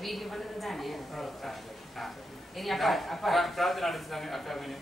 வீட்டுக்கு பண்ணது தானே பிரார்த்தனை அடிச்சுட்டாங்க அக்காவினு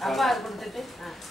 அப்பா அது கொடுத்துட்டு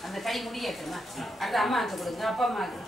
அந்த கை முடியட்டுமா அது அம்மாவுக்கு கொடுங்க அப்பா அம்மாவுக்கு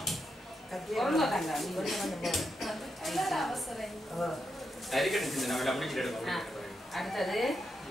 அடுத்தது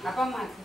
அப்பா அம்மாக்கு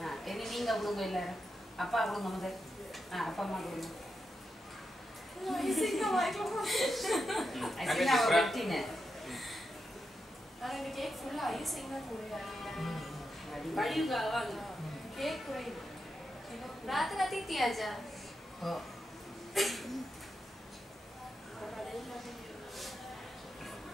ஆ இனி நீங்க கொடுங்க எல்லாரும். அப்பா கொடுங்க முதல். ஆ அப்பா அம்மா கொடுங்க தான்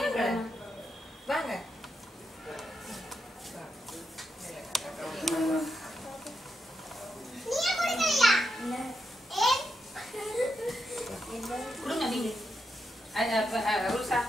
அ, ருசா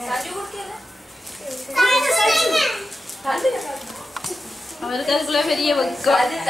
சாஜு கொடுக்கல அவருக்கு அதுக்குள்ள பெரிய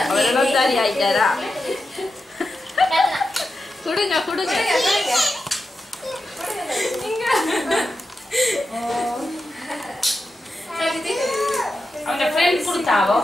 அவரெல்லாம் தாரி ஆயிட்டாரா கொடுங்க கொடுங்க அவங்க ஃப்ரெண்ட் கொடுத்தாவோ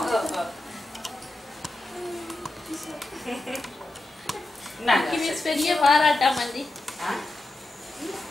பெரிய பாராட்டா மந்தி? ஆ?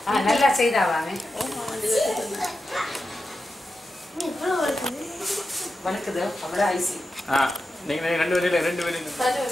ஆ நல்லா செய்தாவாமே வணக்குது அவ்வளோ ஐசி. ஆ நீங்க ரெண்டு பேரும் ரெண்டு பேரும் சாஜு